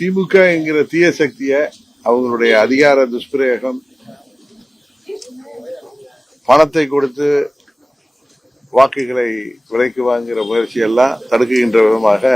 திமுக என்கிற தீய சக்திய அவங்களுடைய அதிகார துஷ்பிரயோகம் பணத்தை கொடுத்து வாக்குகளை விலைக்கு வாங்குகிற முயற்சி எல்லாம் தடுக்குகின்ற விதமாக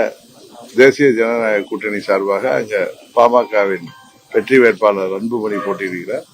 தேசிய ஜனநாயக கூட்டணி சார்பாக அங்க பாமகவின் வெற்றி வேட்பாளர் அன்புமணி போட்டியிடுகிறார்.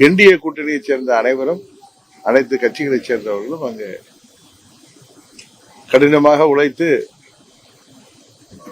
என்டிஏ கூட்டணியைச் சேர்ந்த அனைவரும் அனைத்து கட்சிகளைச் சேர்ந்தவர்களும் அங்கு கடினமாக உழைத்து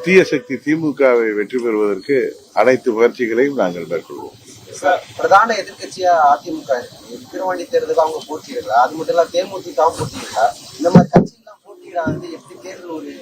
தீய சக்தி திமுகவை வெற்றி பெறுவதற்கு அனைத்து முயற்சிகளையும் நாங்கள் மேற்கொள்வோம். சார், பிரதான எதிர்க்கட்சியா அதிமுக விக்கிரவாண்டி தேர்தலுக்கு அவங்க போட்டியிடல. அது மட்டும் இல்ல தேமுதிகவும் போட்டியிடல. இந்த மாதிரி கட்சியெல்லாம் போட்டியிடாது எப்படி தேர்தல் ஒரு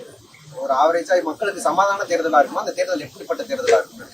ஒரு ஆவரேஜா மக்களுக்கு சமாதான தேர்தலா இருக்குமா? அந்த தேர்தல் எப்படிப்பட்ட தேர்தலா இருக்கும்?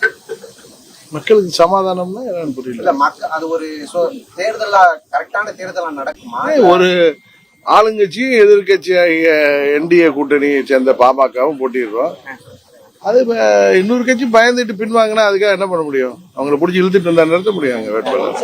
மக்களுக்கு சமாதானம்னா என்னன்னு புரியல. இல்ல மக்கள் அது ஒரு சொ- தேர்தலா கரெக்டான தேர்தலா நடக்குமா? ஒரு ஆளுங்கட்சியும் எதிர்கட்சியாகிய என்டிஏ கூட்டணியை சேர்ந்த பாமகவும் போட்டிடுறோம் அது இன்னொரு கட்சி பயந்துட்டு பின்வாங்கினா அதுக்காக என்ன பண்ண முடியும்? அவங்கள பிடிச்சி இழுத்துட்டு வந்தா நிறுத்த முடியும் அங்க வேட்பாளர்.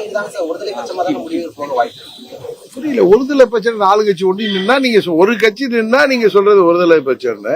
புரியல ஒருதலை பிரச்சனை நாலு கட்சி ஒண்டி நின்னா நீங்க ஒரு கட்சி நின்னா நீங்க சொல்றது ஒருதலை பிரச்சனை.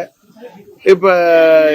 இப்ப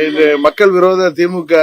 இது மக்கள் விரோத திமுக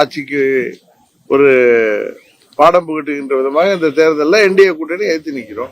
ஆட்சிக்கு ஒரு பாடம் புகட்டுகின்ற விதமாக இந்த தேர்தலில் என்டிஏ கூட்டணி எதிர்த்து நிக்கிறோம்.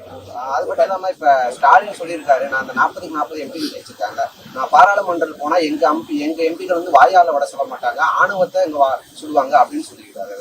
அது மட்டும் இல்லாம இப்ப ஸ்டாலின் சொல்லியிருக்காரு நான் அந்த நாற்பதுக்கு நாற்பது எம்பி வச்சிருக்காங்க. நான் பாராளுமன்றத்தில் போனா எங்க எம்பி எங்க எம்பிகள் வந்து வாயால வட சொல்ல மாட்டாங்க ஆணவத்தை இங்க வா- சொல்லுவாங்க அப்படின்னு சொல்லியிருக்காரு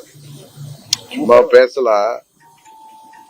நம்ம பேசலாம்.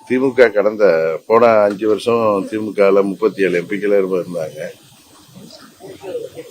திமுக கடந்த போன அஞ்சு வருஷம் திமுகல முப்பத்தி ஏழு எம்பிக்களே இருந்தாங்க.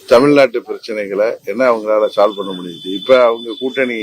தமிழ்நாட்டு பிரச்சனைகளை என்ன அவங்களால சால்வ் பண்ண முடியுது? இப்ப அவங்க கூட்டணி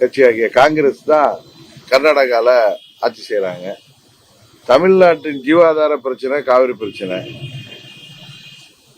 கட்சியாகிய காங்கிரஸ் தான் கர்நாடகாவில் ஆட்சி செய்கிறாங்க தமிழ்நாட்டின் ஜீவாதார பிரச்சனை காவிரி பிரச்சனை.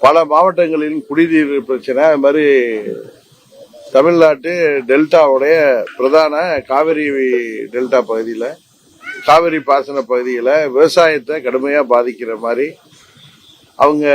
பல மாவட்டங்களில் குடிநீர் பிரச்சனை அது மாதிரி தமிழ்நாட்டு டெல்டாவுடைய பிரதான காவிரி டெல்டா பகுதியில் காவிரி பாசன பகுதியில் விவசாயத்தை கடுமையாக பாதிக்கிற மாதிரி அவங்க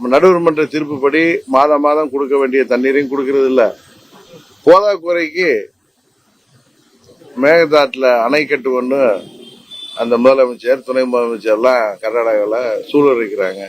நடுவர் மன்ற தீர்ப்புப்படி மாதம் மாதம் கொடுக்க வேண்டிய தண்ணீரையும் கொடுக்கறது போதாக்குறைக்கு மேகதாட்டில் அணை ஒன்று அந்த முதலமைச்சர் துணை முதலமைச்சர்லாம் கர்நாடகாவில் சூழலிருக்கிறாங்க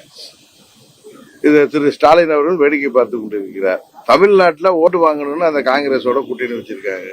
இதை திரு ஸ்டாலின் அவர்கள் வேடிக்கை பார்த்து கொண்டிருக்கிறார். தமிழ்நாட்டில் ஓட்டு வாங்கணும்னு அந்த காங்கிரஸோட கூட்டணி வச்சிருக்காங்க.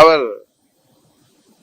அவர்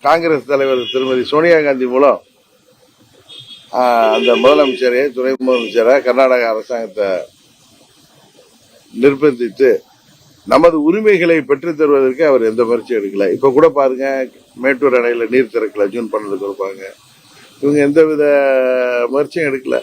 காங்கிரஸ் தலைவர் திருமதி சோனியா காந்தி மூலம் அந்த முதலமைச்சரை துணை முதலமைச்சரை கர்நாடக அரசாங்கத்தை நிர்பந்தித்து நமது உரிமைகளை பெற்றுத் தருவதற்கு அவர் எந்த முயற்சியும் எடுக்கல. இப்ப கூட பாருங்க மேட்டூர் அணையில நீர் திறக்கல ஜூன் பன்னெண்டு கொடுப்பாங்க இவங்க எந்தவித முயற்சியும் எடுக்கல.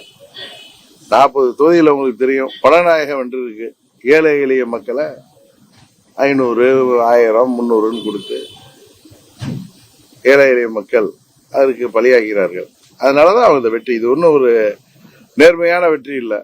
நாற்பது தொகுதியில் உங்களுக்கு தெரியும் பலநாயகம் என்று இருக்கு. ஏழை எளிய மக்களை ஐநூறு ஆயிரம் முந்நூறுன்னு கொடுத்து ஏழை எளிய மக்கள் அதற்கு பலியாகிறார்கள். அதனாலதான் அவங்க வெற்றி. இது ஒன்றும் ஒரு நேர்மையான வெற்றி இல்லை.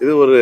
இது ஒரு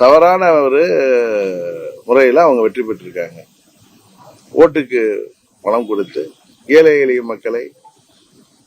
தவறான ஒரு முறையில் அவங்க வெற்றி பெற்றிருக்காங்க. ஓட்டுக்கு பணம் கொடுத்து ஏழை எளிய மக்களை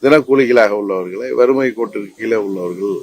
தினக்கூலிகளாக உள்ளவர்களை வறுமை கோட்டுக்கு கீழே உள்ளவர்கள்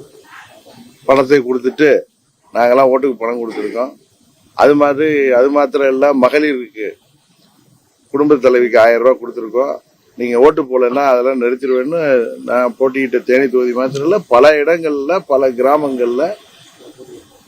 பணத்தை கொடுத்துட்டு நாங்களாம் ஓட்டுக்கு பணம் கொடுத்துருக்கோம். அது மாதிரி அது மாத்திரம் இல்லை மகளிருக்கு குடும்ப தலைவிக்கு ஆயிரம் ரூபா கொடுத்துருக்கோம். நீங்கள் ஓட்டு போலன்னா அதெல்லாம் நிறுத்திடுவேன்னு நான் போட்டிக்கிட்ட தேனி தொகுதி மாத்திரம் இல்லை பல இடங்களில் பல கிராமங்களில்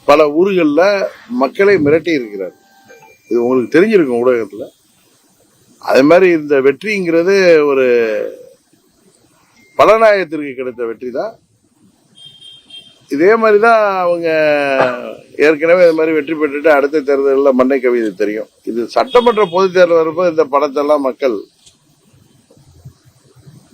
பல ஊர்களில் மக்களை மிரட்டி இருக்கிறார். இது உங்களுக்கு தெரிஞ்சிருக்கும் ஊடகத்தில். அது மாதிரி இந்த வெற்றிங்கிறது ஒரு பலநாயகத்திற்கு கிடைத்த வெற்றி தான். இதே மாதிரி தான் அவங்க ஏற்கனவே இது மாதிரி வெற்றி பெற்றுட்டு அடுத்த தேர்தலில் மண்ணை கவிதை தெரியும். இது சட்டமன்ற பொதுத் தேர்தல் வரப்போ இந்த படத்தெல்லாம் மக்கள்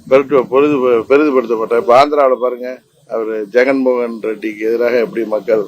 பெருட்டு பெரிது பெரிதுபடுத்தப்பட்ட இப்போ ஆந்திராவில் பாருங்கள் அவர் ஜெகன்மோகன் ரெட்டிக்கு எதிராக எப்படி மக்கள்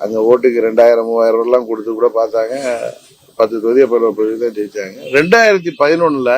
அந்த ஓட்டுக்கு ரெண்டாயிரம் மூவாயிரம் எல்லாம் கொடுத்து கூட பார்த்தாங்க. பத்து தொகுதியை பருவ தான் ஜெயிச்சாங்க. ரெண்டாயிரத்தி பதினொன்றில்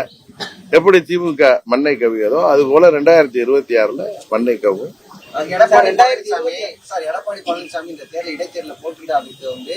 எப்படி திமுக மண்ணை கவியதோ அது போல ரெண்டாயிரத்தி இருபத்தி ஆறில் மண்ணை கவும். எடப்பாடி பழனிசாமி சார் எடப்பாடி பழனிசாமி இந்த தேர்தல் இடைத்தேர்தல போட்டியிடாததுக்கு வந்து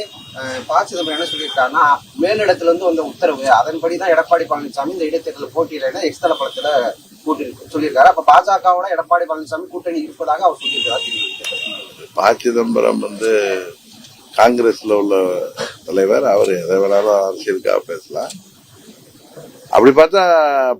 ப. சிதம்பரம் என்ன சொல்லியிருக்காருன்னா மேலிடத்துல இருந்து வந்த உத்தரவு அதன்படி தான் எடப்பாடி பழனிசாமி இந்த இடைத்தேர்தல போட்டியில எக்ஸ்தல படத்துல கூட்டணி சொல்லியிருக்காரு. அப்ப பாஜகவோட எடப்பாடி பழனிசாமி கூட்டணி இருப்பதாக அவர் சொல்லியிருக்கிறார். ப சிதம்பரம் வந்து காங்கிரஸ்ல உள்ள தலைவர். அவர் எதை வேணாலும் அரசியலுக்காக பேசலாம். அப்படி பார்த்தா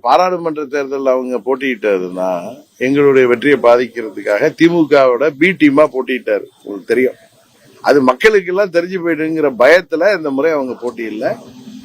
பாராளுமன்ற தேர்தலில் அவங்க போட்டியிட்டதுன்னா எங்களுடைய வெற்றியை பாதிக்கிறதுக்காக திமுகவோட பி டீமா போட்டியிட்டாரு. உங்களுக்கு தெரியும். அது மக்களுக்கு எல்லாம் தெரிஞ்சு போயிடுங்கிற பயத்துல இந்த முறை அவங்க போட்டியில்லை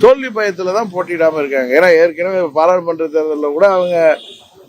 தோல்வி பயத்துல தான் போட்டியிடாம இருக்காங்க. ஏன்னா ஏற்கனவே பாராளுமன்ற தேர்தலில் கூட அவங்க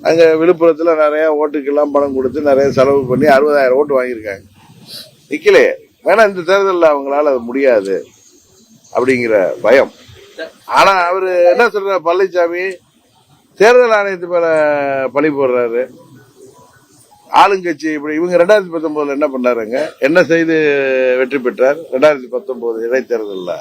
அங்கே விழுப்புரத்தில் நிறைய ஓட்டுக்கெல்லாம் பணம் கொடுத்து நிறைய செலவு பண்ணி அறுபதாயிரம் ஓட்டு வாங்கியிருக்காங்க. நிக்கலையே வேணா இந்த தேர்தலில் அவங்களால அது முடியாது அப்படிங்கிற பயம். ஆனா அவரு என்ன சொல்ற பழனிசாமி தேர்தல் ஆணையத்து மேல பழி போடுறாரு. ஆளுங்கட்சி இப்படி இவங்க ரெண்டாயிரத்தி பத்தொன்பதுல என்ன பண்ணாருங்க? என்ன செய்து வெற்றி பெற்றார்? ரெண்டாயிரத்தி பத்தொன்பது இடைத்தேர்தலில்.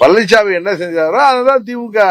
பழனிசாமி என்ன செஞ்சாரோ அதுதான் திமுக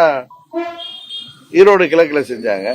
ஈரோடு கிழக்கில் செஞ்சாங்க.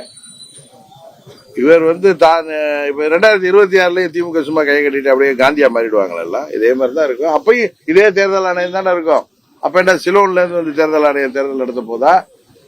இவர் வந்து தான் இப்ப ரெண்டாயிரத்தி இருபத்தி ஆறுலயும் திமுக சும்மா கை கட்டிட்டு அப்படியே காந்தியா மாறிடுவாங்களா இதே மாதிரி தான் இருக்கும். அப்பயும் இதே தேர்தல் ஆணையம் தானே இருக்கும். அப்ப என்ன சிலோன்ல இருந்து வந்து தேர்தல் ஆணையம் தேர்தல் நடத்த போதா?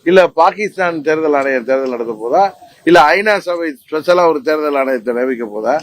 இல்ல பாகிஸ்தான் தேர்தல் ஆணையம் தேர்தல் நடத்த போதா? இல்ல ஐநா சபை ஸ்பெஷலா ஒரு தேர்தல் ஆணையத்தை நியமிக்க போதா?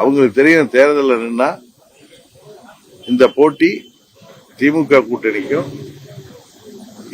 அவங்களுக்கு தெரியும் தேர்தல் நின்னா இந்த போட்டி திமுக கூட்டணிக்கும்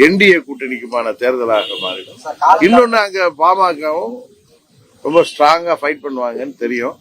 என்டிஏ கூட்டணிக்குமான தேர்தலாக மாறிடும். இன்னொன்னு அங்க பாமகவும் ரொம்ப ஸ்ட்ராங்காக ஃபைட் பண்ணுவாங்கன்னு தெரியும்.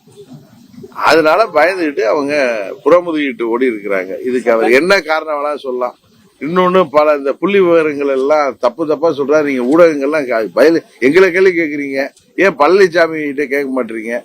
அதனால பயந்துகிட்டு அவங்க புறமுதுகிட்டு ஓடி இருக்கிறாங்க இதுக்கு அவர் என்ன காரணம் வேணா சொல்லலாம். இன்னொன்று பல இந்த புள்ளி விவரங்கள் எல்லாம் தப்பு தப்பாக சொல்கிறா நீங்கள் ஊடகங்கள்லாம் கா- எங்களை கேள்வி கேட்குறீங்க. ஏன் பழனிசாமி கிட்ட கேட்க மாட்டீங்க?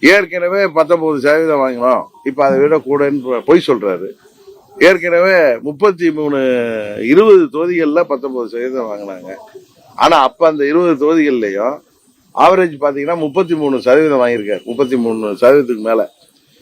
ஏற்கனவே பத்தொன்பது சதவீதம் வாங்கினோம். இப்போ அதை விட கூடன்னு பொய் சொல்கிறாரு ஏற்கனவே முப்பத்தி மூணு இருபது தொகுதிகளில் பத்தொன்பது சதவீதம் வாங்கினாங்க. ஆனால் அப்போ அந்த இருபது தொகுதிகள்லையும் ஆவரேஜ் பார்த்தீங்கன்னா முப்பத்தி மூணு சதவீதம் வாங்கியிருக்காரு. முப்பத்தி மூணு சதவீதத்துக்கு மேலே.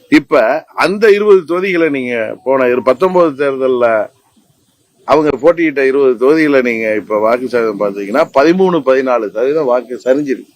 இப்போ அந்த இருபது தொகுதிகளை நீங்கள் போன இரு- பத்தொம்போது தேர்தலில் அவங்க போட்டியிட்ட இருபது தொகுதிகளை நீங்கள் இப்போ வாக்கு சதவீதம் பார்த்தீங்கன்னா பதிமூணு பதினாலு சதவீதம் வாக்கு சரிஞ்சிருக்கு.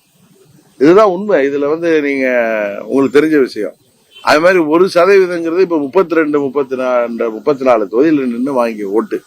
இதுதான் உண்மை. இதில் வந்து நீங்கள் உங்களுக்கு தெரிஞ்ச விஷயம். அது மாதிரி ஒரு சதவீதங்கிறது இப்போ முப்பத்தி ரெண்டு முப்பத்தி நாலு முப்பத்தி நாலு தொகுதியில் நின்று வாங்கி ஓட்டு.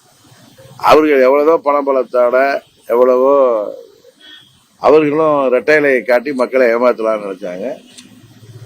அவர்கள் எவ்வளோதோ பண பலத்தோட எவ்வளவோ அவர்களும் ரெட்டையிலையை காட்டி மக்களை ஏமாத்தலாம்னு நினைச்சாங்க.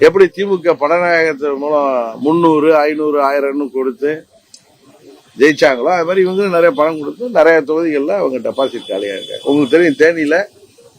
எப்படி திமுக பணநாயகத்தின் மூலம் முந்நூறு ஐநூறு ஆயிரம்னு கொடுத்து ஜெயிச்சாங்களோ அது மாதிரி இவங்களும் நிறைய பணம் கொடுத்து நிறைய தொகுதிகளில் அவங்க டெபாசிட் காலியாக இருக்காங்க. உங்களுக்கு தெரியும் தேனியில்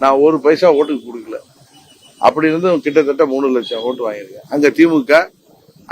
நான் ஒரு பைசா ஓட்டுக்கு கொடுக்கல. அப்படி இருந்தும் கிட்டத்தட்ட மூணு லட்சம் ஓட்டு வாங்கியிருக்கேன். அங்கே திமுக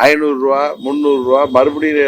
ஐநூறுரூவா முந்நூறுரூவா மறுபடியும்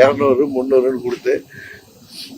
இரநூறு முந்நூறுன்னு கொடுத்து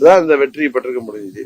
தான் இந்த வெற்றியை பெற்றிருக்க முடிஞ்சுது.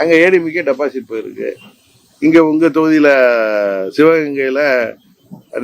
அங்கே ஏடிமிக்கே டெபாசிட் போயிருக்கு. இங்கே உங்கள் தொகுதியில் சிவகங்கையில்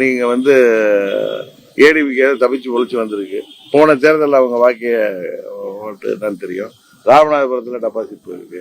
நீங்கள் வந்து ஏடிமிக்கே தப்பிச்சு ஒழிச்சு வந்திருக்கு. போன தேர்தலில் அவங்க வாக்கிய ஓட்டு என்னன்னு தெரியும். ராமநாதபுரத்தில் டெபாசிட் போயிருக்கு.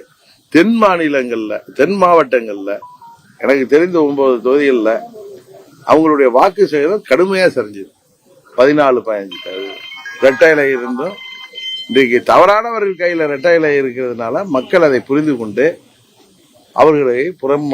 தென் மாநிலங்களில் தென் மாவட்டங்களில் எனக்கு தெரிந்த ஒன்பது தொகுதிகளில் அவங்களுடைய வாக்கு சேதம் கடுமையாக சரிஞ்சுது. பதினாலு பதினஞ்சு ரெட்டையில் ரெட்டையில இருந்தும் இன்றைக்கு தவறானவர்கள் கையில் ரெட்டையில இருக்கிறதுனால மக்கள் அதை புரிந்து கொண்டு அவர்களை புறம்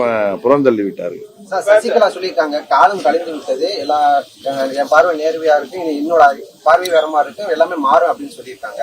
புறந்தள்ளி விட்டார்கள். சசிகலா சொல்லியிருக்காங்க காலம் கழிந்து விட்டது எல்லா என் பார்வை நேர்மையா இருக்கு என்னோட பார்வை வேற மாதிரி இருக்கு எல்லாமே மாறும் அப்படின்னு சொல்லியிருக்காங்க.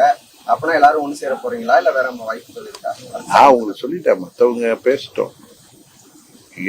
அப்பனா எல்லாரும் ஒண்ணு சேர போறீங்களா இல்ல வேற வாய்ப்புகள் இருக்கா நான் உங்களுக்கு சொல்லிட்டேன் மற்றவங்க பேசிட்டோம்.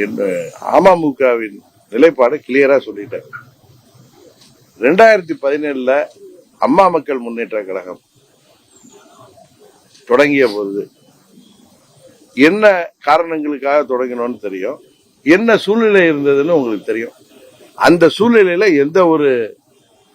என்ன அமமுகவின் நிலைப்பாடு கிளியரா சொல்லிட்டேன். ரெண்டாயிரத்தி பதினேழுல அம்மா மக்கள் முன்னேற்ற கழகம் தொடங்கிய போது என்ன காரணங்களுக்காக தொடங்கினோம்னு தெரியும். என்ன சூழ்நிலை இருந்ததுன்னு உங்களுக்கு தெரியும். அந்த சூழ்நிலையில எந்த ஒரு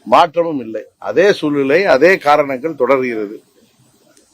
மாற்றமும் இல்லை. அதே சூழ்நிலை அதே காரணங்கள் தொடர்கிறது.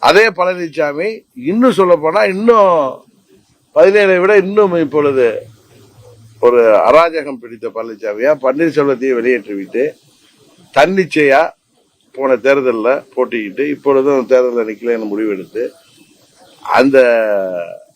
அதே பழனிசாமி இன்னும் சொல்ல போனா இன்னும் பதினேழை விட இன்னும் இப்பொழுது ஒரு அராஜகம் பிடித்த பழனிசாமியா பன்னீர்செல்வத்தையும் வெளியேற்றிவிட்டு தன்னிச்சையா போன தேர்தலில் போட்டிக்கிட்டு இப்பொழுதும் தேர்தலில் நிற்கலன்னு முடிவெடுத்து அந்த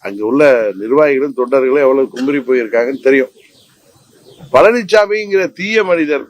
அங்கே உள்ள நிர்வாகிகளும் தொண்டர்களும் எவ்வளவு கும்பரி போயிருக்காங்கன்னு தெரியும். பழனிசாமிங்கிற தீய மனிதர்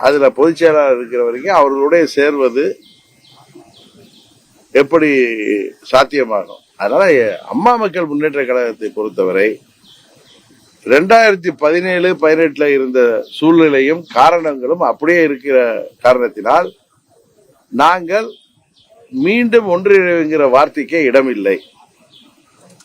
அதில் பொதுச் செயலாளர் இருக்கிற வரைக்கும் அவர்களுடைய சேர்வது எப்படி சாத்தியமாகும்? அதனால் அம்மா மக்கள் முன்னேற்ற கழகத்தை பொறுத்தவரை ரெண்டாயிரத்தி பதினேழு பதினெட்டுல இருந்த சூழ்நிலையும் காரணங்களும் அப்படியே இருக்கிற காரணத்தினால் நாங்கள் மீண்டும் ஒன்றிணைங்கிற வார்த்தைக்கே இடமில்லை.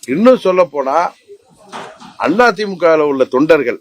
இன்னும் சொல்ல போனா அதிமுகவில் உள்ள தொண்டர்கள்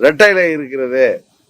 ரெட்டையில இருக்கிறது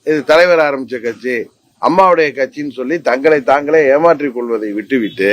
இது தலைவர் ஆரம்பிச்ச கட்சி அம்மாவுடைய கட்சின்னு சொல்லி தங்களை தாங்களே ஏமாற்றிக் கொள்வதை விட்டுவிட்டு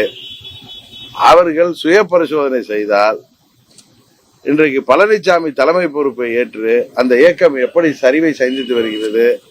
அவர்கள் சுய பரிசோதனை செய்தால் இன்றைக்கு பழனிசாமி தலைமை பொறுப்பை ஏற்று அந்த இயக்கம் எப்படி சரிவை சந்தித்து வருகிறது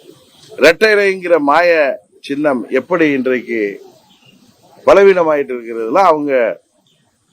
இரட்டைங்கிற மாய சின்னம் எப்படி இன்றைக்கு பலவீனமாயிட்டு இருக்கிறதுலாம் அவங்க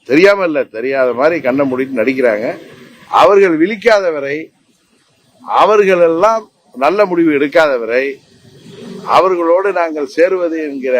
தெரியாம இல்லை தெரியாத மாதிரி கண்ணை மூடிட்டு நடிக்கிறாங்க. அவர்கள் விழிக்காத வரை அவர்கள் எல்லாம் நல்ல முடிவு எடுக்காத வரை அவர்களோடு நாங்கள் சேருவது என்கிற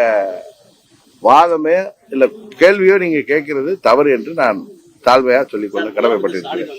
வாதமே இல்லை கேள்வியோ நீங்க கேட்கிறது தவறு என்று நான் தாழ்மையா சொல்லிக்கொள்ள கடமைப்பட்டிருக்கிறேன்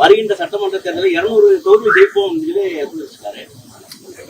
வருகின்ற சட்டமன்ற தேர்தலில் இருநூறு தொகுதி ஜெயிப்போம்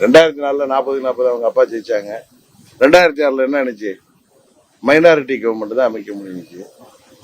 ரெண்டாயிரத்தி நாலுல நாற்பது நாற்பது அவங்க அப்பா ஜெயிச்சாங்க. ரெண்டாயிரத்தி ஆறுல என்ன நினைச்சு மைனாரிட்டி கவர்மெண்ட் தான் அமைக்க முடிஞ்சுச்சு.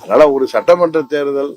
அதனால ஒரு சட்டமன்ற தேர்தல்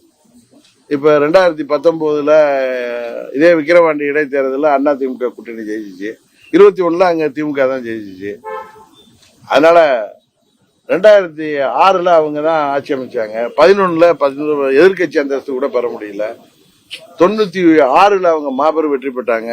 இப்ப ரெண்டாயிரத்தி பத்தொன்பதுல இதே விக்கிரவாண்டி இடைத்தேர்தலில் அண்ணா திமுக கூட்டணி ஜெயிச்சிச்சு. இருபத்தி ஒன்றில் அங்கே திமுக தான் ஜெயிச்சிச்சு. அதனால் ரெண்டாயிரத்தி ஆறில் அவங்க தான் ஆட்சி அமைச்சாங்க. பதினொன்றில் பதினொன்று எதிர்க்கட்சி அந்தஸ்து கூட பெற முடியல. தொண்ணூற்றி ஆறில் அவங்க மாபெரும் வெற்றி பெற்றாங்க.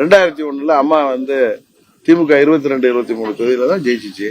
ரெண்டாயிரத்தி ஒன்றில் அம்மா வந்து திமுக இருபத்தி ரெண்டு இருபத்தி மூணு தொகுதியில் தான் ஜெயிச்சிச்சு.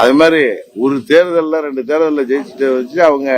அது மாதிரி ஒரு தேர்தலில் ரெண்டு தேர்தலில் ஜெயிச்சுட்டு வச்சு அவங்க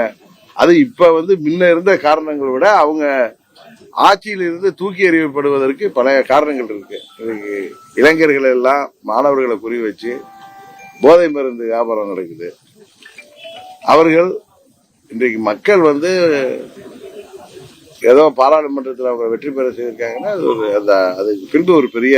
அது இப்போ வந்து முன்ன இருந்த காரணங்களை விட அவங்க ஆட்சியில் இருந்து தூக்கி எறியப்படுவதற்கு பல காரணங்கள் இருக்கு. இன்னைக்கு இளைஞர்கள் எல்லாம் மாணவர்களை குறி வச்சு போதை மருந்து வியாபாரம் நடக்குது. அவர்கள் இன்றைக்கு மக்கள் வந்து ஏதோ பாராளுமன்றத்தில் அவங்க வெற்றி பெற செய்திருக்காங்கன்னா அது ஒரு அந்த அதுக்கு பின்பு ஒரு பெரிய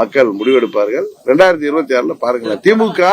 மக்கள் முடிவெடுப்பார்கள். ரெண்டாயிரத்தி இருபத்தி ஆறுல பாருங்களேன் திமுக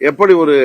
எப்படி ஒரு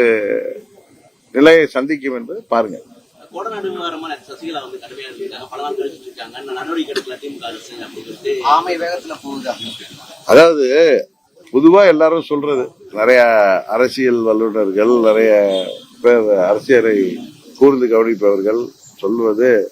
நிலையை சந்திக்கும் என்பது பாருங்கள் கோடநாடு விவகாரமா சசிகலா வந்து கடுமையா இருக்காங்க பல நாள் கழிச்சுட்டு இருக்காங்க நடவடிக்கை எடுக்கல. திமுக அரசு அப்படின்னு ஆமை வேகத்துல போகுது? அப்படின்னு அதாவது பொதுவா எல்லாரும் சொல்றது நிறைய அரசியல் வல்லுநர்கள் நிறைய பேர் அரசியலை கூர்ந்து கவனிப்பவர்கள் சொல்வது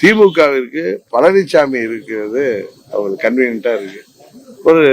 திமுகவிற்கு பழனிசாமி இருக்கிறது அவங்களுக்கு கன்வீனியன்டா இருக்கு. ஒரு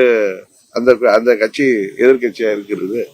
அந்த அந்த கட்சி எதிர்க்கட்சியா இருக்கிறது.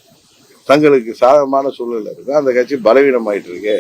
தங்களுக்கு சாதகமான சூழல் இருக்கு. அந்த கட்சி பலவீனமாயிட்டு இருக்கு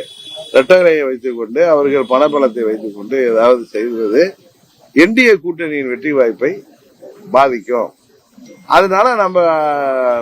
ரெட்டகரையை வைத்துக்கொண்டு அவர்கள் பணபலத்தை வைத்துக்கொண்டு ஏதாவது செய்வது என்டிஏ கூட்டணியின் வெற்றி வாய்ப்பை பாதிக்கும். அதனால நம்ம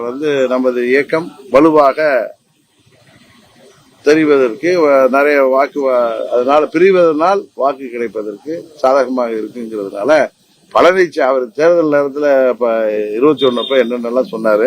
வந்து நமது இயக்கம் வலுவாக தெரிவதற்கு வ- நிறைய வாக்கு அதனால பிரிவதனால் வாக்கு கிடைப்பதற்கு சாதகமாக இருக்குங்கிறதுனால பழனிச்சி அவர் தேர்தல் நேரத்தில் இப்போ இருபத்தி ஒன்னப்ப என்னென்னலாம் சொன்னார்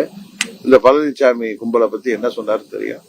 இந்த பழனிசாமி கும்பலை பத்தி என்ன சொன்னாரு தெரியும்.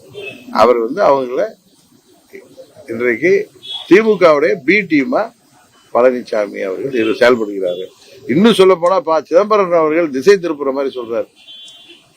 அவர் வந்து அவங்கள இன்றைக்கு திமுகவுடைய பி டீமா பழனிசாமி அவர்கள் இது செயல்படுகிறார்கள். இன்னும் சொல்ல போனா பா சிதம்பரம் அவர்கள் திசை திருப்புற மாதிரி சொல்றாரு.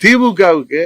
திமுகவுக்கு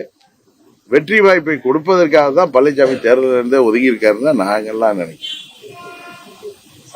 வெற்றி வாய்ப்பை கொடுப்பதற்காக தான் பழனிசாமி தேர்தலில் இருந்தே நாங்கள்லாம் தான் நாங்கெல்லாம் நினைக்கிறோம்.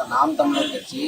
சார் நாம் தமிழர் கட்சி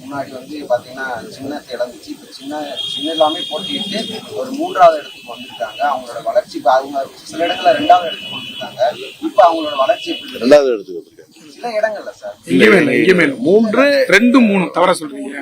முன்னாடி வந்து பாத்தீங்கன்னா சின்னத்தை இழந்துச்சு. இப்ப சின்ன சின்ன எல்லாமே போட்டிட்டு ஒரு மூன்றாவது இடத்துக்கு வந்திருக்காங்க. அவங்களோட வளர்ச்சி இப்ப அவங்க சில இடத்துல ரெண்டாவது இடத்துக்கு வந்திருக்காங்க. இப்ப அவங்களோட வளர்ச்சி எப்படி? ரெண்டாவது இடத்துக்கு வந்திருக்காரு சில இடங்கள்ல சார். எங்கேயுமே இல்லை எங்கேயுமே இல்லை மூன்று ரெண்டு மூணு. தவற சொல்றீங்க.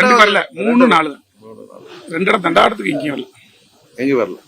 ரெண்டு வரல. மூணு நாலு. தான் ரெண்டு இடம் தண்டாடத்துக்கு எங்கேயும் வரல. எங்க வரல?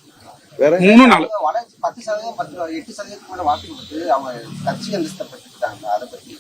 வேற? மூணு நாலு. வளர்ச்சி பத்து சதவீதம் பத்து எட்டு சதவீதத்துக்கு மேல வாக்கு கொடுத்து அவங்க கட்சி அந்தஸ்தை பெற்றுக்கிட்டாங்க அதை பத்தி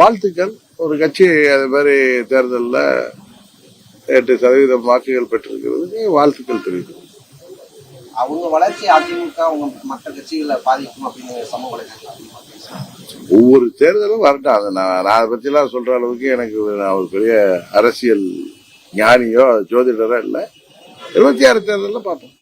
வாழ்த்துக்கள். ஒரு கட்சி அது மாதிரி தேர்தலில் எட்டு சதவீதம் வாக்குகள் பெற்றிருக்கிறது. வாழ்த்துக்கள் தெரிவிக்கிறோம் அவங்க வளர்ச்சி அதிமுக அவங்க மற்ற கட்சிகளை பாதிக்கும் அப்படின்னு சமூக ஒவ்வொரு தேர்தலும் வரட்டும். அதை நான் நான் அதை பற்றிலாம் சொல்ற அளவுக்கு எனக்கு நான் ஒரு பெரிய அரசியல் ஞானியோ ஜோதிடரோ இல்லை. இருபத்தி ஆறு தேர்தலில் பார்ப்போம்.